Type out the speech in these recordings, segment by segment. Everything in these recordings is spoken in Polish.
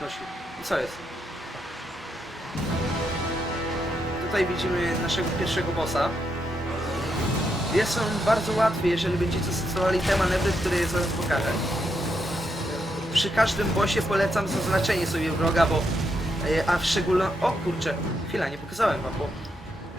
nosi. I co jest? Tutaj widzimy naszego pierwszego bossa. Jest on bardzo łatwy, jeżeli będziecie stosowali te manewry, które zaraz pokażę. Przy każdym bossie polecam zaznaczenie sobie wroga, bo... e, A w szczególności... O kurczę, chwila, nie pokazałem wam, bo...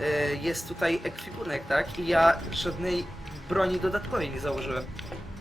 e, Jest tutaj ekwipunek, tak? I ja żadnej broni dodatkowej nie założyłem.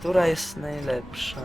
Która jest najlepsza?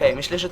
Okej, myślę, że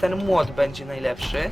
ten młot będzie najlepszy.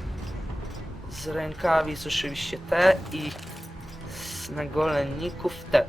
Z rękawic oczywiście te i z nagolenników te.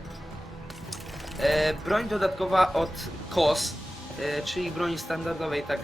E, broń dodatkowa od KOS, e, czyli broni standardowej, tak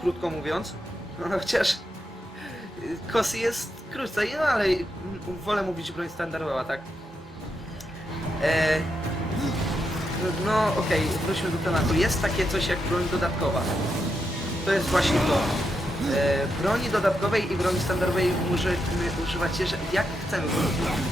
krótko mówiąc. No, chociaż e, KOS jest krócej, no ale wolę mówić broń standardowa, tak. E, no okej, wróćmy do tematu. Jest takie coś jak broń dodatkowa. To jest właśnie to. E, broni dodatkowej i broni standardowej możemy używać jak chcemy.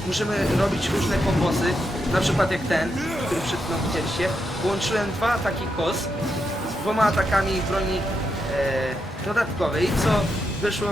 Możemy robić różne kombosy, na przykład jak ten, który przed chwilą widzieliście. Połączyłem dwa ataki KOS z dwoma atakami broni e, dodatkowej, co wyszło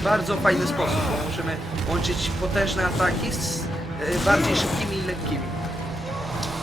w bardzo fajny sposób, bo możemy łączyć potężne ataki z e, bardziej szybkimi i lekkimi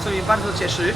co mnie bardzo cieszy,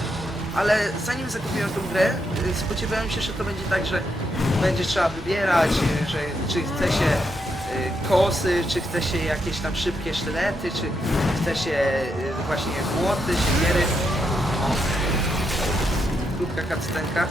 ale zanim zakupiłem tą grę, y, spodziewałem się, że to będzie tak, że będzie trzeba wybierać, y, że czy chce się y, kosy, czy chce się jakieś tam szybkie sztylety, czy chce się właśnie młoty, siekiery. Krótka kactenka.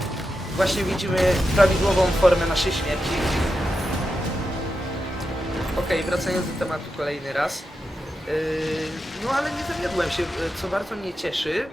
Właśnie widzimy prawidłową formę naszej śmierci. Okej, wracając do tematu kolejny raz. No ale nie zawiodłem się, co bardzo mnie cieszy,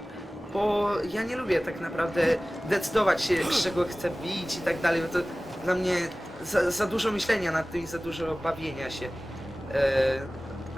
bo ja nie lubię tak naprawdę decydować się, czego chcę bić i tak dalej, bo to dla mnie za, za dużo myślenia nad tym i za dużo bawienia się. Yy,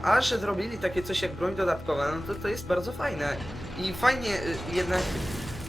a że zrobili takie coś jak broń dodatkowa, no to to jest bardzo fajne. I fajnie yy, jednak,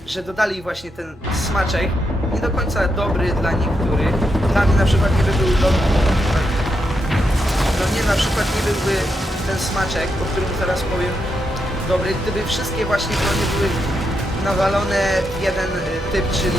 że dodali właśnie ten smaczek, nie do końca dobry dla niektórych. Dla mnie na przykład nie by był dobry. No nie, na przykład nie byłby ten smaczek, o którym zaraz powiem, dobry, gdyby wszystkie właśnie bronie były nawalone w jeden y, typ, czyli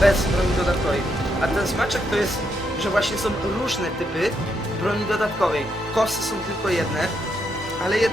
bez broni dodatkowej. A ten smaczek to jest, że właśnie są różne typy broni dodatkowej. Kosy są tylko jedne, ale, y,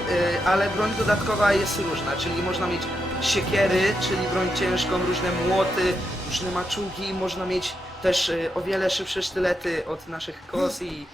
ale broń dodatkowa jest różna, czyli można mieć siekiery, czyli broń ciężką, różne młoty, różne maczugi, można mieć też y, o wiele szybsze sztylety od naszych kos i,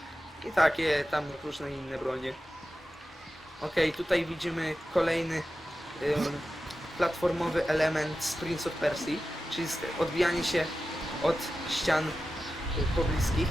i takie tam różne inne bronie. Okej, tutaj widzimy kolejny platformowy element z Prince of Persia, czyli st- odbijanie się od ścian y, pobliskich.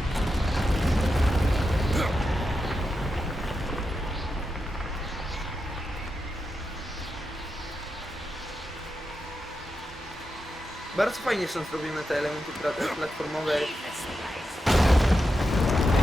Bardzo fajnie są zrobione te elementy platformowe.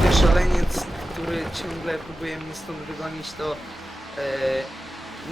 Ten szaleniec, który ciągle próbuje mnie stąd wygonić, to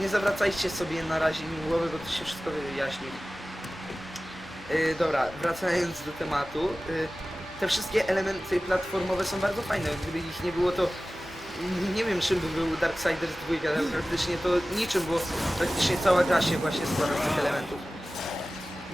nie zawracajcie sobie na razie nim głowy, bo to się wszystko wyjaśni. E, dobra, wracając do tematu. E, te wszystkie elementy platformowe są bardzo fajne. Gdyby ich nie było, to nie wiem czym by był Darksiders 2, ale praktycznie to niczym, bo praktycznie cała gra się właśnie składa z tych elementów.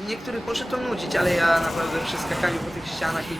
Niektórych może to nudzić, ale ja naprawdę przy skakaniu po tych ścianach i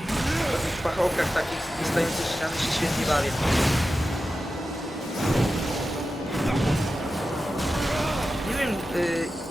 po tych pachołkach takich wystających ściany się świetnie bawię.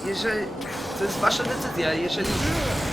Jeżeli... To jest wasza decyzja, jeżeli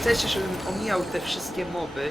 chcecie, żebym omijał te wszystkie moby,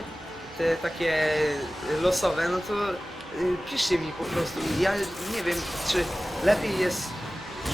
te takie y, losowe, no to y, piszcie mi po prostu. Ja nie wiem, czy lepiej jest,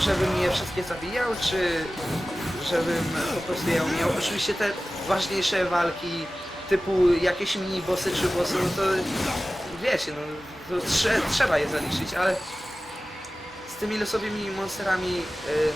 żebym je wszystkie zabijał, czy żebym po prostu je umiał. Oczywiście te ważniejsze walki, typu jakieś mini bossy czy bossy, no to wiecie, no to trze, trzeba je zaliczyć, ale tymi losowymi monsterami, y,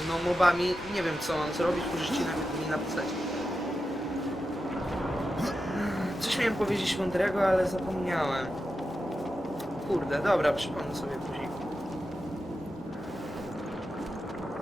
no mobami, nie wiem co mam zrobić, możecie nawet mi napisać. Coś miałem powiedzieć mądrego, ale zapomniałem. Kurde, dobra, przypomnę sobie później.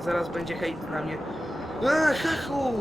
Zaraz będzie hejt na mnie. Eee, Hechu,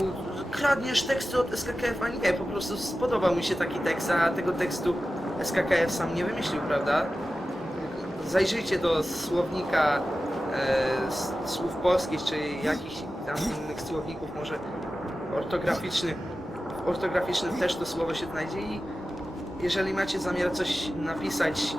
kradniesz teksty od SKKF-a? Nie, po prostu spodobał mi się taki tekst, a tego tekstu SKKF sam nie wymyślił, prawda? Zajrzyjcie do słownika e, słów polskich, czy jakichś tam innych słowników, może ortograficznych. W ortograficznym też to słowo się znajdzie i jeżeli macie zamiar coś napisać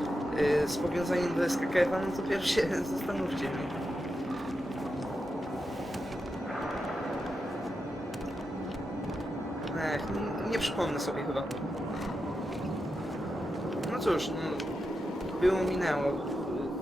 y, z powiązaniem do SKKF-a, no to pierwszy zastanówcie. Nie? Ech, nie przypomnę sobie chyba. No cóż, no, było minęło.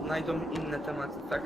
Znajdą inne tematy, tak?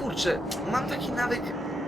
Kurczę, mam taki nawyk,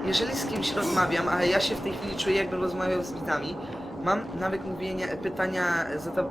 jeżeli z kimś rozmawiam, a ja się w tej chwili czuję jakbym rozmawiał z widzami, mam nawyk mówienia, pytania, zada,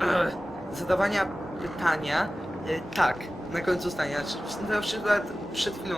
Ech, zadawania pytania, y, tak, na końcu zdania. Czy- Na przykład przed chwilą,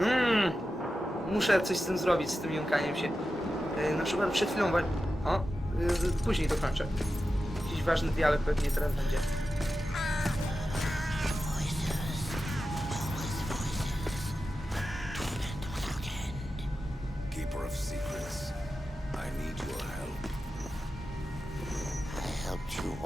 mm, muszę coś z tym zrobić, z tym jąkaniem się. Na przykład przed chwilą, o, później dokończę. Jakiś ważny dialog pewnie teraz będzie.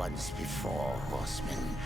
Once before, horseman.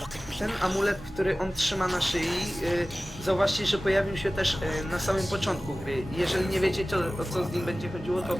Look at me Ten amulet, który on trzyma na szyi, y, zauważcie, że pojawił się też y, na samym początku gry. Jeżeli nie wiecie, co, o co z nim będzie chodziło, to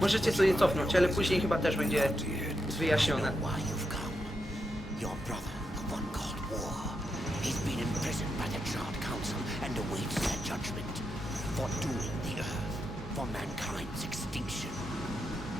możecie sobie cofnąć, ale później chyba też będzie wyjaśnione. Why you've come? Your brother, the one called War. He's been imprisoned by the Charred Council and awaits their judgment for dooming the Earth, for mankind's extinction.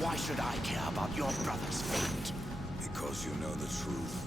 Why should I care about your brother's fate? Because you know the truth.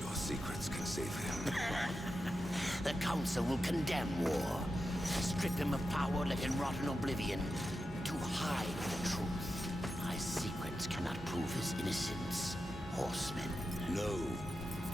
Your secrets can save him. The Council will condemn War, strip him of power, let him rot in oblivion, to hide the truth. My secrets cannot prove his innocence, horsemen. no,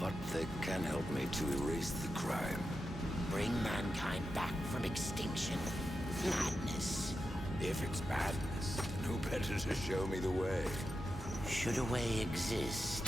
but they can help me to erase the crime. Bring mankind back from extinction. Madness. If it's madness, then who better to show me the way? Should a way exist,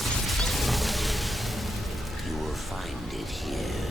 you will find it here.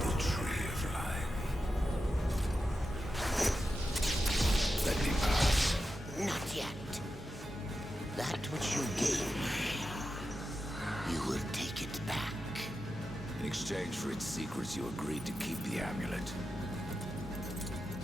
The tree of life. Let me pass. Not yet. That which you gave me, you will take it back. In exchange for its secrets, you agreed to keep the amulet.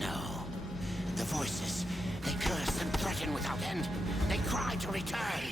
No. The voices, they curse and threaten without end. They cry to return.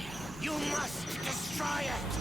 You must destroy it!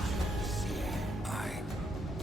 I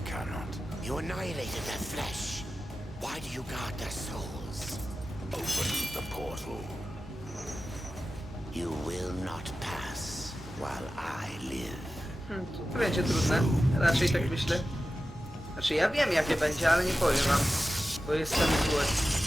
cannot. You annihilated their flesh. Why do you guard their souls? Open the portal. You will not pass while I live. Hmm, to będzie trudne, raczej tak myślę. Znaczy ja wiem jakie będzie, ale nie powiem wam, bo jestem zły.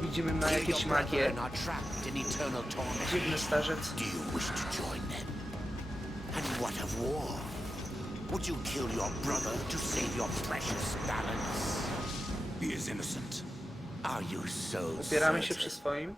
Jak widzimy ma jakieś torment. dziwny starzec. Do you wish to join them? And what of war? Would you kill your brother to save your precious balance? He is innocent. Are you so Opieramy się przy swoim.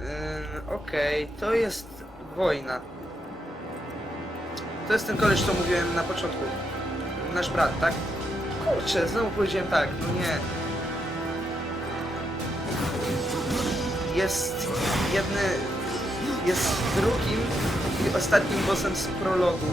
Yy, Okej, to jest wojna. To jest ten koleś, co mówiłem na początku. Nasz brat, tak? Kurczę, znowu powiedziałem tak, no nie. Jest jedny... Jest drugim i ostatnim bossem z prologu.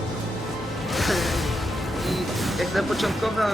I jak na początkowe e,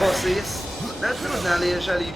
bossy jest no, trudne, ale jeżeli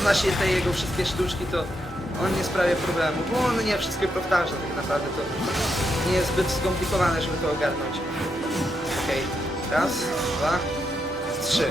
zna się te jego wszystkie sztuczki, to on nie sprawia problemu, bo on nie wszystkie powtarza tak naprawdę, to nie jest zbyt skomplikowane, żeby to ogarnąć. Okej, raz, dwa, trzy.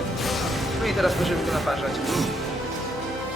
No i teraz możemy go naparzać.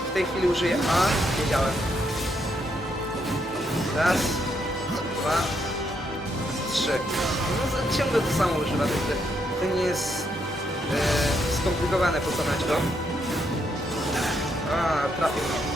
W tej chwili użyję A, wiedziałem. Raz, dwa, trzy. No to ciągle to samo używa, także to nie jest e, skomplikowane pokonać go. A, trafił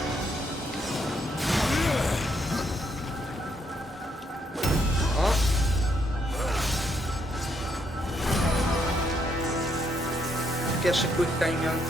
Pierwszy quick time event.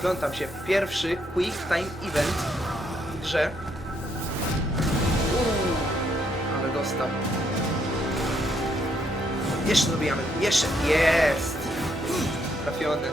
Plątam się. Pierwszy quick time event w grze. Ale dostał. Jeszcze dobijamy. Jeszcze. Jest! Trafiony.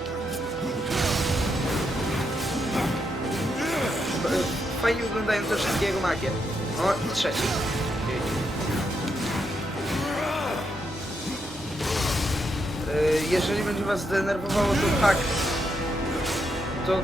Fajnie wyglądają te wszystkie jego magie. O, i trzeci. Jeżeli będzie was zdenerwowało, to tak. To, y,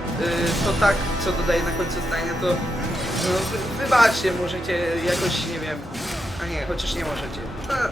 to tak, co dodaję na końcu zdania, to no, wy, wybaczcie, możecie jakoś, nie wiem, a nie, chociaż nie możecie. A,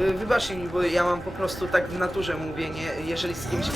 y, wybaczcie mi, bo ja mam po prostu tak w naturze mówienie, jeżeli z kimś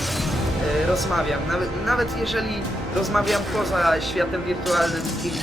rozmawiam. Nawet, nawet jeżeli rozmawiam poza światem wirtualnym, z kimś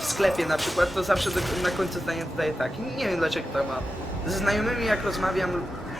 w sklepie na przykład, to zawsze do, na końcu zdania dodaję tak. Nie wiem dlaczego to ma. Ze znajomymi jak rozmawiam,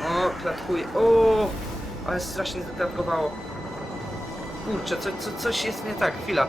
o, klatkuję, o, ale strasznie zaklatkowało. Kurczę, co, co, coś jest nie tak, chwila.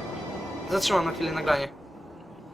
Zatrzymam na chwilę nagranie.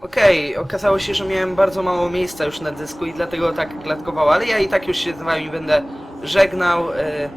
Okej, okazało się, że miałem bardzo mało miejsca już na dysku i dlatego tak klatkowało, ale ja i tak już się z wami będę żegnał. E,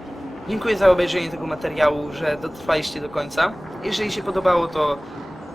dziękuję za obejrzenie tego materiału, że dotrwaliście do końca. Jeżeli się podobało, to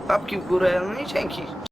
papki w górę, no i dzięki.